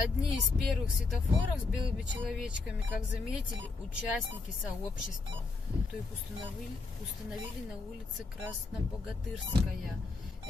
одни из первых светофоров с белыми человечками, как заметили участники сообщества, то их установили, установили на улице Краснобогатырская,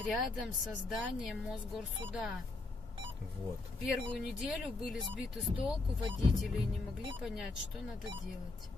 рядом со зданием Мосгорсуда. Вот. Первую неделю были сбиты с толку водители и не могли понять, что надо делать.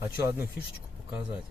А что, одну фишечку показать?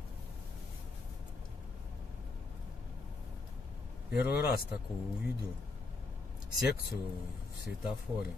Первый раз такую увидел. Секцию в светофоре.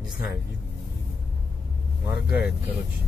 Не знаю, видно, не видно. Моргает, короче.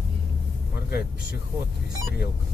Моргает пешеход и стрелка.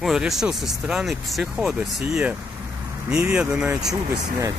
Ой, решил со стороны пешехода сие неведанное чудо снять.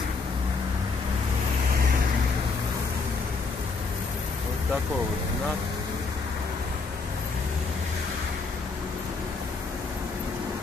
Вот такой вот знак.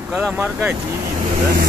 Когда моргает, не видно, да? Не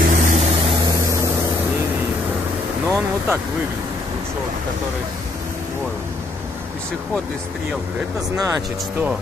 видно. Но он вот так выглядит, вот, который вот, пешеходная стрелка. Это значит, что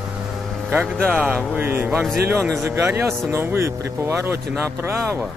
когда вы, вам зеленый загорелся, но вы при повороте направо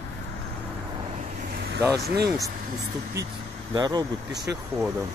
должны уступить дорогу пешеходам,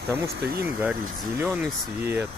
потому что им горит зеленый свет.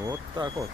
Вот так вот.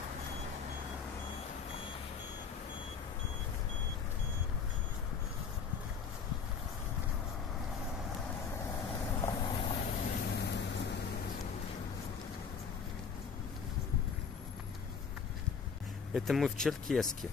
Это мы в Черкеске.